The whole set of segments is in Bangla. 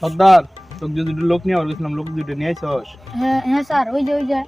সর্দার তোকে যে দুটো লোক নিয়ে আমার গেছিলাম লোক দুটো নিয়ে আইসস? হ্যাঁ হ্যাঁ স্যার ওই যে ওই যে।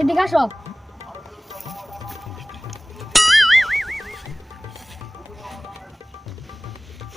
এদিকে আসো।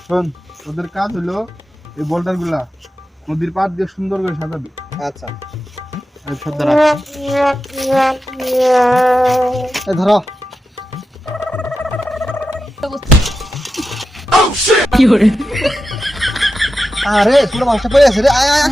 শোন তোদের কাজ হলো এই বোল্ডারগুলা নদীর পাড় দিয়ে সুন্দর করে সাজাবি। আচ্ছা। এই সর্দার। এই ধরো। আরে পুরো মাংস পড়ে আছে রে আয় আয়।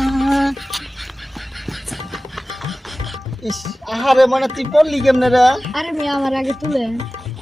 ইস আহারে মানে তুই পড়লি কেমনে রে? আরে মেয়ে আমার আগে তুলে।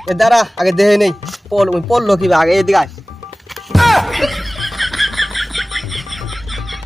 এ দাঁড়া আগে দেহে নেই। পড় ওই পড়ল কি আগে এদিকে আয়।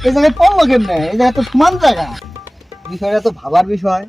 এই জায়গায় পড়ল কেমনে? এই জায়গায় তো সমান জায়গা। বিষয়টা তো ভাবার বিষয়।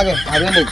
আগে ভাবে নেই?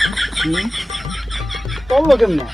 পড়ল কেমনে?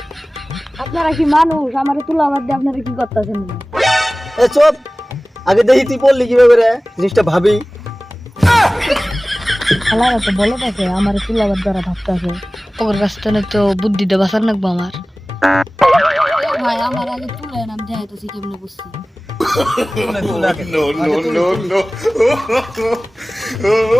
আপনারা কি মানুষ? আমার তুলা বাদ দিয়ে আপনারা কি করতেছেন? এ চুপ। আগে দেখি তুই পড়লি কীভাবে রে? জিনিসটা ভাবি। খেলার তো বলে থাকে আমার তুলা বাদ দ্বারা ভাবতেছে ওর কাছ থেকে তো বুদ্ধি দেবা সার নাকবো আমার। ভাই আমার আগে তুলে নাম যাইতেছি কেমনে বুঝছি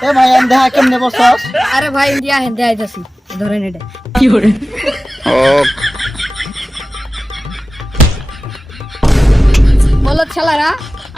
এ ভাই আমি দেখা কেমনে বসছস আরে ভাই ইন্ডিয়া হেন যাইতেছি ধরেন এটা। বলো ছেলারা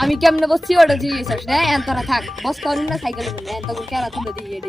আমি কেমনে বসছি ওটা জিজ্ঞেস না এন তোরা থাক। বস করুন না সাইকেল এন তখন কেরা তুলে দিয়ে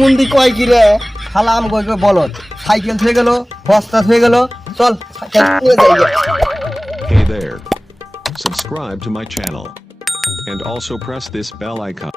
মুন্দি কয় কি রে? কই বলত সাইকেল হয়ে গেল বস্তা হয়ে গেল। চল সাইকেল নিয়ে যাই। Hey there. Subscribe to my channel. And also press this bell icon.